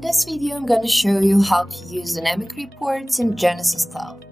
this video, I'm going to show you how to use dynamic reports in Genesys Cloud.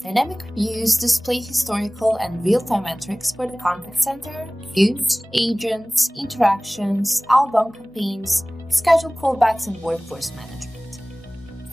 Dynamic views display historical and real-time metrics for the contact center, views, agents, interactions, outbound campaigns, schedule callbacks, and workforce management.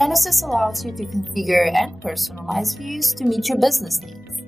Genesys allows you to configure and personalize views to meet your business needs.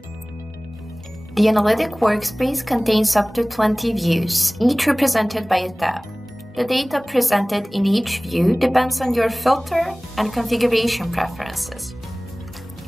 The Analytic Workspace contains up to 20 views, each represented by a tab. The data presented in each view depends on your filter and configuration preferences.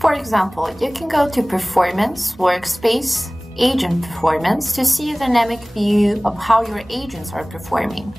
For example, you can go to Performance, Workspace, Agent Performance to see a dynamic view of how your agents are performing.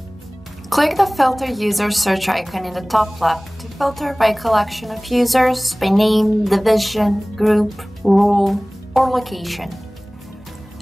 Click the Filter User search icon in the top left to filter by collection of users by name, division, group, role, or location.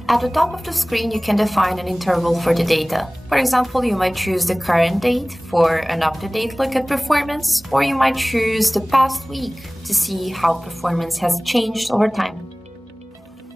At the top of the screen, you can define an interval for the data. For example, you might choose the current date for an up-to-date look at performance, or you might choose the past week to see how performance has changed over time.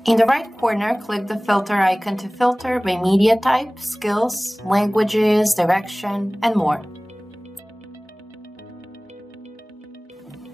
In the right corner, click the filter icon to filter by media type, skills, languages, direction, and more.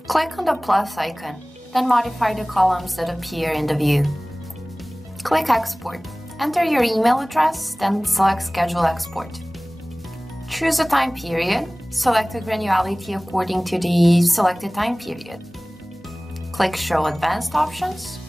Click on the plus icon, then modify the columns that appear in the view. Click Export. Enter your email address, then select Schedule Export. Choose a time period. Select the granularity according to the selected time period. Click Show Advanced Options.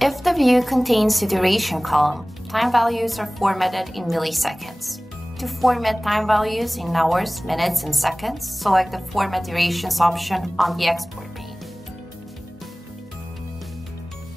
If the view contains the duration column, time values are formatted in milliseconds. To format time values in hours, minutes, and seconds, select the Format Durations option on the Export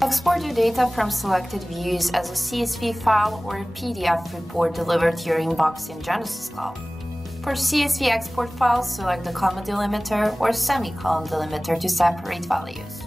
Export your data from selected views as a CSV file or a PDF report delivered to your inbox in Genesys Cloud. For CSV export files, select the comma delimiter or semicolon delimiter to separate values.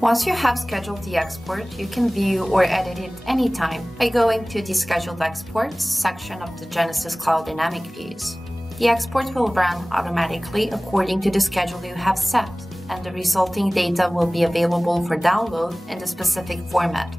Once you have scheduled the export, you can view or edit it anytime by going to the Scheduled Exports section of the Genesys Cloud Dynamic Views. The export will run automatically according to the schedule you have set and the resulting data will be available for download in the specific format.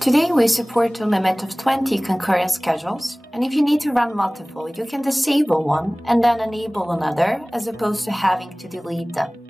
Today we support a limit of 20 concurrent schedules, and if you need to run multiple, you can disable one and then enable another as opposed to having to delete them.